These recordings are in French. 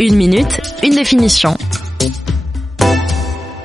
Une minute, une définition.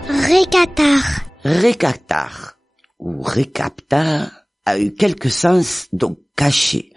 Récatar. Récaptar ou récaptar a eu quelques sens donc caché,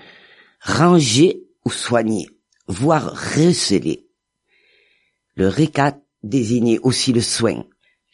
rangé ou soigné, voire recélé. Le récat désignait aussi le soin,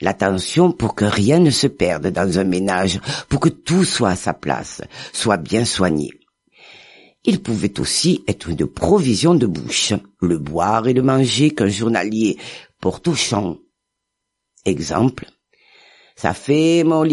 l'attention pour que rien ne se perde dans un ménage, pour que tout soit à sa place, soit bien soigné. Il pouvait aussi être une provision de bouche, le boire et le manger qu'un journalier porte au champ. Exemple, sa femme.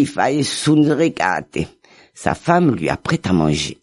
Sa femme lui apprête à manger.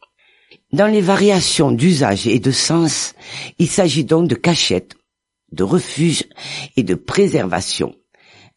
Dans les variations d'usage et de sens, il s'agit donc de cachette, de refuge et de préservation,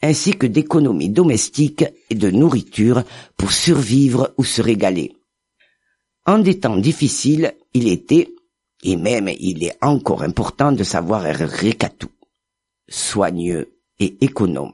ainsi que d'économie domestique et de nourriture pour survivre ou se régaler. En des temps difficiles, il était, et même il est encore important de savoir être soigneux et économe.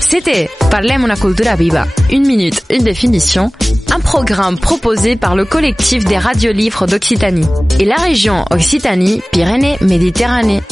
C'était Parlem una cultura viva. Une minute, une définition. Un programme proposé par le collectif des radios livres d'Occitanie et la région Occitanie-Pyrénées-Méditerranée.